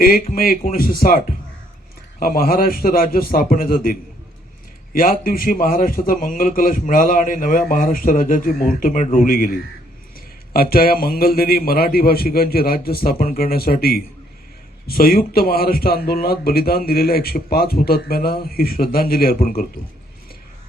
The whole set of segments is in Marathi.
एक मे एकोणीसशे साठ हा महाराष्ट्र राज्य स्थापनेचा दिन. याच दिवशी महाराष्ट्राचा मंगल कलश मिळाला आणि नव्या महाराष्ट्र राज्याची मुहूर्तमेढ रोवली गेली. आजच्या या मंगलदिनी मराठी भाषिकांचे राज्य स्थापन करण्यासाठी संयुक्त महाराष्ट्र आंदोलनात बलिदान दिलेल्या एकशे पाच हुतात्म्यांना ही श्रद्धांजली अर्पण करतो.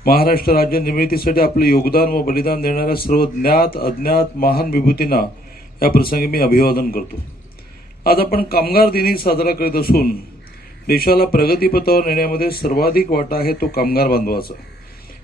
महाराष्ट्र राज्य निर्मितीसाठी आपले योगदान व बलिदान देणाऱ्या सर्व ज्ञात अज्ञात महान विभूतींना या प्रसंगी मी अभिवादन करतो. आज आपण कामगार दिनी साजरा करीत असून देशाला प्रगतीपथावर नेण्यामध्ये सर्वाधिक वाटा आहे तो कामगार बांधवाचा.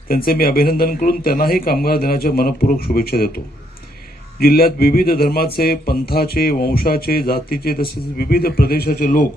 त्यांचे मी अभिनंदन करून त्यांनाही कामगार दिनाच्या मनपूर्वक शुभेच्छा देतो. जिल्ह्यात विविध धर्माचे पंथाचे वंशाचे जातीचे तसेच विविध प्रदेशाचे लोक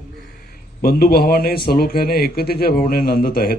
बंधुभावाने सलोख्याने एकतेच्या भावनेने नांदत आहेत.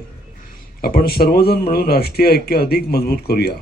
आपण सर्वजण मिळून राष्ट्रीय ऐक्य अधिक मजबूत करूया.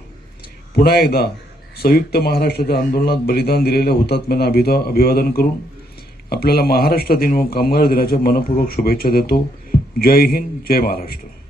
पुन्हा एकदा संयुक्त महाराष्ट्राच्या आंदोलनात बलिदान दिलेल्या हुतात्म्यांना अभिदा अभिवादन करून आपल्याला महाराष्ट्र दिन व कामगार दिनाच्या मनपूर्वक शुभेच्छा देतो. जय हिंद जय महाराष्ट्र.